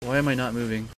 Why am I not moving?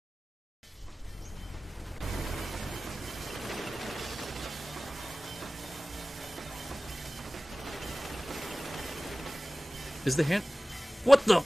Is the hand... What the...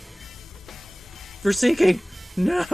For sinking! No!